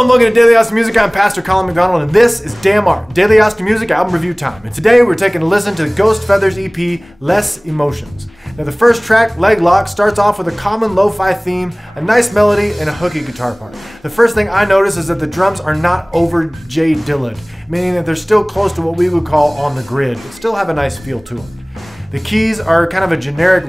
And welcome to Daily Austin Music. I'm Pastor Colin McDonald and this is Damn Art, Daily Austin Music album review time. And today we're taking a listen to Ghost Feathers EP, Les Emotions. Now the first track, Leg Lock, starts off with a common lo-fi theme, a nice melody, and a hooky guitar part. The first thing I notice is that the drums are not over J Dilla'd, meaning that they're still close to what we would call on the grid, but still have a nice feel to them. The keys are kind of a generic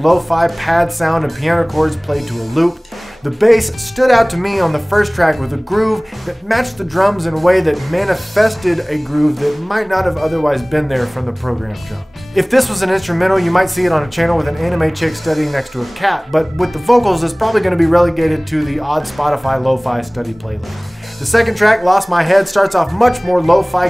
lo-fi pad sound and piano chords played to a loop. The bass stood out to me on the first track with a groove that matched the drums in a way that manifested a groove that might not have otherwise been there from the program jump. If this was an instrumental, you might see it on a channel with an anime chick studying next to a cat, but with the vocals, it's probably going to be relegated to the odd Spotify lo-fi study playlist. The second track, Lost My Head, starts off much more lo-fi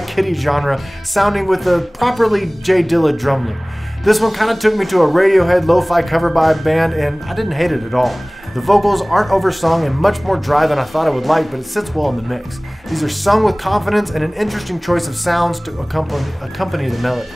kitty genre, sounding with a properly J Dilla drum loop. This one kind of took me to a Radiohead lo-fi cover by a band, and I didn't hate it at all. The vocals aren't oversung and much more dry than I thought I would like, but it sits well in the mix. These are sung with confidence and an interesting choice of sounds to accompany, accompany the melody.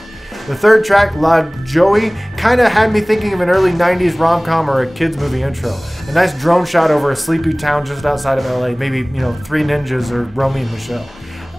The third track, La Joey, kinda had me thinking of an early 90s rom-com or a kids movie intro. A nice drone shot over a sleepy town just outside of LA, maybe, you know, Three Ninjas or Romy and Michele.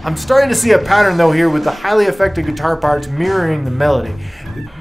I'm starting to see a pattern though here with the highly affected guitar parts mirroring the melody.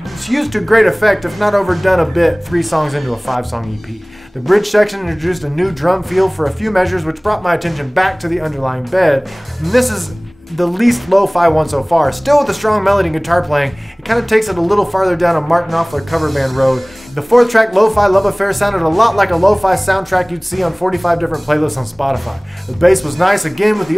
It's used to great effect, if not overdone a bit, three songs into a five song EP. The bridge section introduced a new drum feel for a few measures, which brought my attention back to the underlying bed. And this is the least lo-fi one so far. Still with a strong melody and guitar playing, it kind of takes it a little farther down a Martin Knopfler cover band road. The fourth track, Lo-Fi Love Affair, sounded a lot like a lo-fi soundtrack you'd see on 45 different playlists on Spotify. The bass was nice, again with the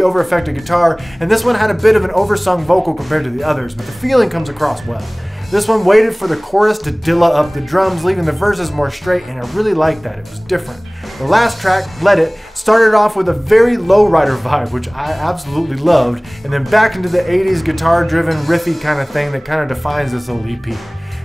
over-affected guitar, and this one had a bit of an oversung vocal compared to the others, but the feeling comes across well. This one waited for the chorus to dilla up the drums, leaving the verses more straight, and I really liked that. It was different. The last track, Let It, started off with a very lowrider vibe, which I absolutely loved, and then back into the 80s guitar driven, riffy kind of thing that kind of defines this little EP.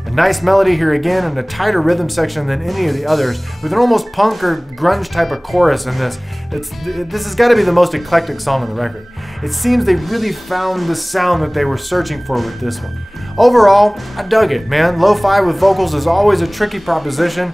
A nice melody here again and a tighter rhythm section than any of the others, with an almost punk or grunge type of chorus in this. It's, this has got to be the most eclectic song on the record. It seems they really found the sound that they were searching for with this one. Overall, I dug it, man. Lo-fi with vocals is always a tricky proposition,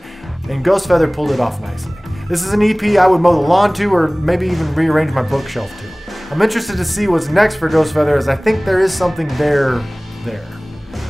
and Ghost Feather pulled it off nicely. This is an EP I would mow the lawn to or maybe even rearrange my bookshelf to. I'm interested to see what's next for Ghost Feather as I think there is something there, there.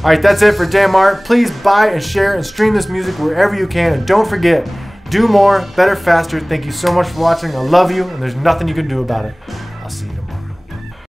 Alright, that's it for Damn Art. Please buy and share and stream this music wherever you can. And don't forget, do more, better, faster. Thank you so much for watching. I love you, and there's nothing you can do about it.